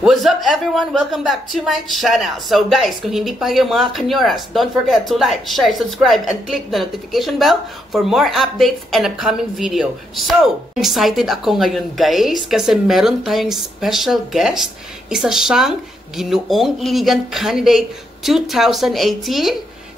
What's up everyone? Welcome back to my channel. So guys, kung hindi pa kayo mga kanyoras, don't forget to like, share, subscribe, and click the notification bell for more updates and upcoming video. So, excited ako ngayon guys kasi meron tayong special guest. Isa siyang ginuong iligan candidate 2018,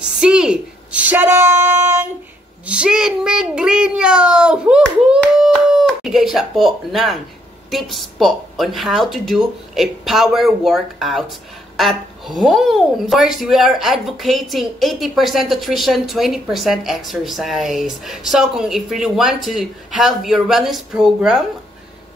si Chadang Jean Migrino! Woohoo! Bigay siya po ng tips po on how to do a power workout at home. First, we are advocating 80% nutrition, 20% exercise. So, kung if you really want to have your wellness program,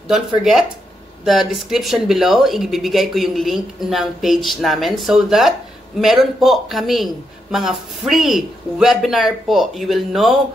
don't forget the description below. Ibibigay ko yung link ng page namin so that meron po kaming mga free webinar po. You will know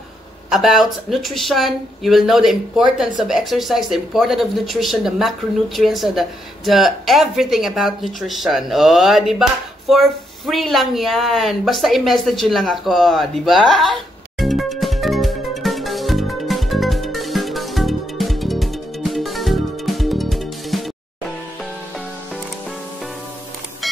about nutrition. You will know the importance of exercise, the importance of nutrition, the macronutrients, the, the everything about nutrition. Oh, di ba? For free lang yan. Basta i-message lang ako, di ba?